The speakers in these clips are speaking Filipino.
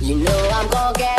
You know I'm gonna get.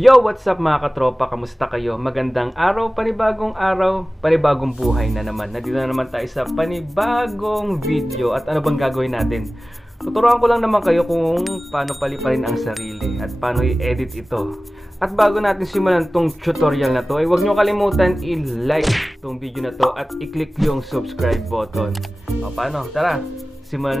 Yo, what's up mga katropa? Kamusta kayo? Magandang araw, panibagong araw, panibagong buhay na naman. Nandito na naman tayo sa panibagong video. At ano bang gagawin natin? Tuturuan ko lang naman kayo kung paano paliparin ang sarili at paano i-edit ito. At bago natin simulan tong tutorial na to, ay huwag nyo kalimutan i-like tong video na to at i-click yung subscribe button. O paano? Tara, simulan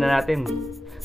na natin.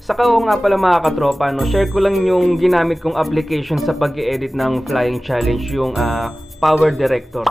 Saka ko nga pala mga katropa, no, share ko lang yung ginamit kong application sa pag edit ng Flying Challenge, yung ah, Power Director.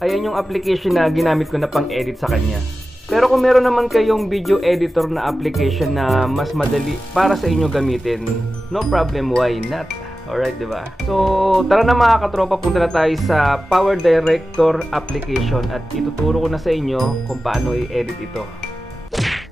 Ayan yung application na ginamit ko na pang-edit sa kanya. Pero kung meron naman kayong video editor na application na mas madali para sa inyo gamitin, no problem, why not? Alright, di ba? So, tara na mga katropa, punta na tayo sa Power Director application at ituturo ko na sa inyo kung paano i-edit ito.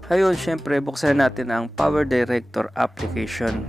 Ayun, syempre, buksan natin ang Power Director application.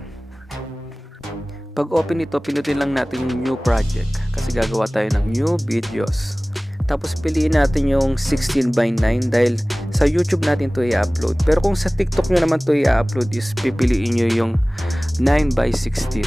Pag open ito, pinutin lang natin yung new project kasi gagawa tayo ng new videos. Tapos piliin natin yung 16 by 9 dahil sa YouTube natin to i-upload. Pero kung sa TikTok nyo naman to i-upload is pipiliin nyo yung 9 by 16.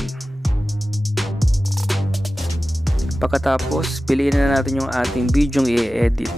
Pagkatapos, piliin na natin yung ating video i-edit.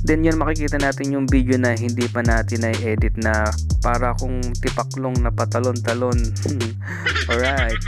Then yun makikita natin yung video na hindi pa natin na-edit na para kung tipaklong na patalon-talon. Alright.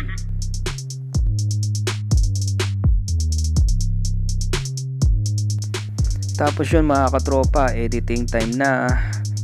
Tapos yun mga katropa, editing time na.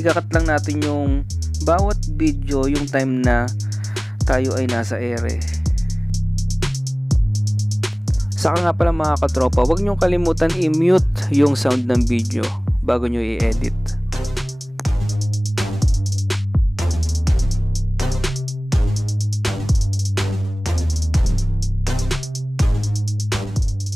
Ikakat lang natin yung bawat video yung time na tayo ay nasa ere. Saka nga pala mga katropa, huwag niyong kalimutan i-mute yung sound ng video bago nyo i-edit.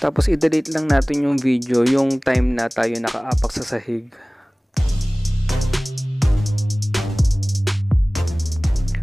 Tapos i-delete lang natin yung video yung time na tayo nakaapak sa sahig.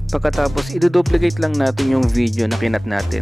Pagkatapos i-duplicate lang natin yung video na kinat natin.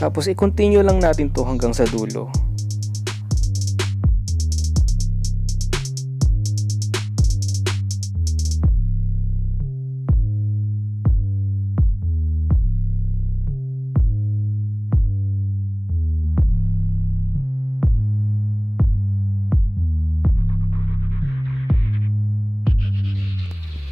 Tapos i-continue lang natin to hanggang sa dulo.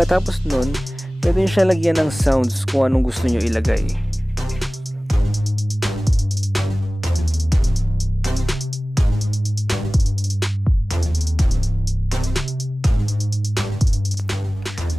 Pagkatapos nun, pwede nyo siya lagyan ng sounds kung anong gusto nyo ilagay.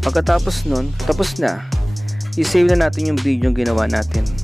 Pagkatapos nun, tapos na. I-save na natin yung video yung ginawa natin.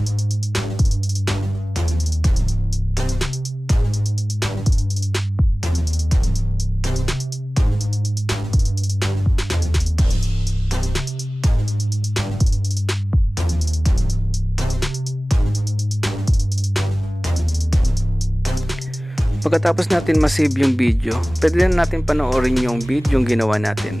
Pagkatapos natin masave yung video, pwede na natin panoorin yung video yung ginawa natin.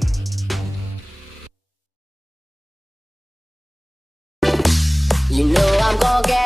You know I'm gonna get